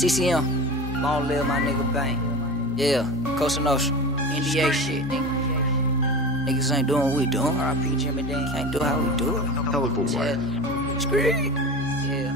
CCM, long live my nigga Bang. Yeah, CosaNostra, NBA shit, nigga. Niggas ain't doing what we doing. RP Jimmy Dean can't do how we do it. Hell of a Tell way. it. Scream. Yeah.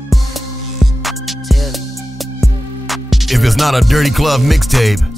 Tell it. If it's not a Dirty Club mixtape, Tell it.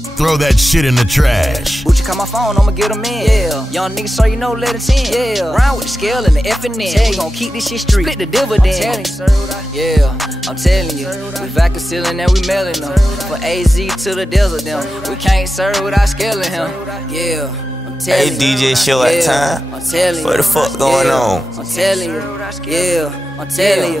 Throw that shit in the trash. Gucci call my phone, I'ma get them in. Yeah. Young niggas, so you know, let it in. Yeah. Round with the scale and the F and N. We gon' keep this shit street. Split the dividend. I'm telling you. Yeah, I'm telling you. We vacuum sealing and we mailing them. For AZ to the desert, them. We can't serve without scaling him. Yeah. I'm Hey, you. DJ show at Yeah, time. I'm telling you. What the fuck going Yeah, on? I'm telling you. Yeah, I'm telling you.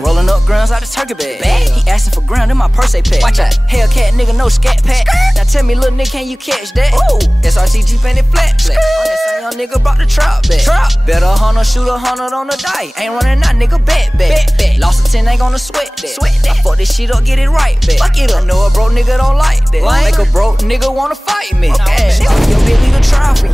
Rolling up grams out the turkey bag. He asking for ground in my purse they pack. Watch out. Hellcat nigga, no scat pack. Now tell me, little nigga, can you catch that? Ooh. SRT Jeep and it flat flat. On that same young nigga brought the trap back. Trap. Bet a hundred, shoot a hundred on the die. Ain't running that nigga bet back. Bet back. Lost a ten, ain't gonna sweat that. Sweat that. I fuck this shit up, get it right back. Fuck it up. I know a broke nigga don't like that. Make a broke nigga wanna fight me. Okay. Your bitch need a try for yeah.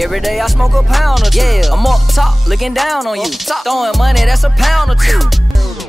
Every day I smoke a pound or two. Yeah. I'm up top, looking down on you. Throwing money, that's a pound or two.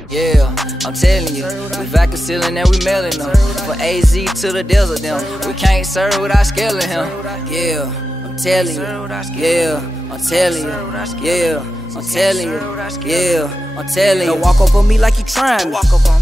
Yeah, I'm telling you, we vacuum sealing and we mailing them. For AZ to the desert, them. We can't serve without scaling him. Yeah, I'm telling you. Yeah, I'm telling you. Yeah, I'm telling you. Yeah, I'm telling you. Don't walk up on me like you trying me.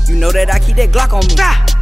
You know that I keep that Glock on me.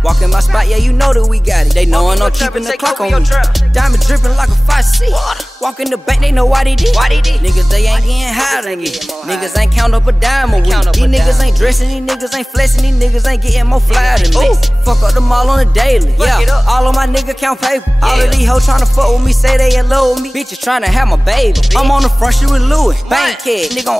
Walk in my spot, yeah, you know that we got it. They knowin' I'm keeping the clock on me. Diamond dripping like a 5C. Walk in the bank, they know why they did. Niggas, they ain't getting higher than me. Niggas ain't count up a dime a week. These niggas ain't dressing, these niggas ain't flexing, these niggas ain't getting more fly than me. Fuck up the mall on the daily. Yeah, all of my niggas count paper. All of these hoes tryna fuck with me, say they in love with me. Bitches tryna have my baby. I'm on the front shoot with Louis. Bank kid, nigga on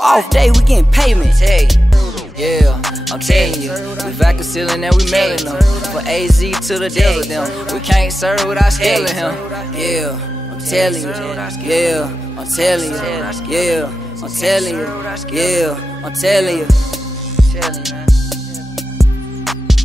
off day, we getting payment. Yeah, I'm telling you, we vacuum sealing and we mailing them. For AZ to the desert, them. We can't serve without scaling him. Yeah, I'm telling you. Yeah, I'm telling you. Yeah, I'm telling you. Yeah, I'm telling you. Telling you, man.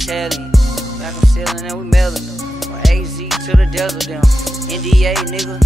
Telling you. Vacuum sealing and we mailing them. For AZ to the desert, them. NDA, nigga.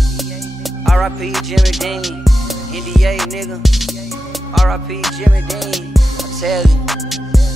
RIP Jimmy Dean. NDA, nigga. RIP Jimmy Dean. I'm telling you.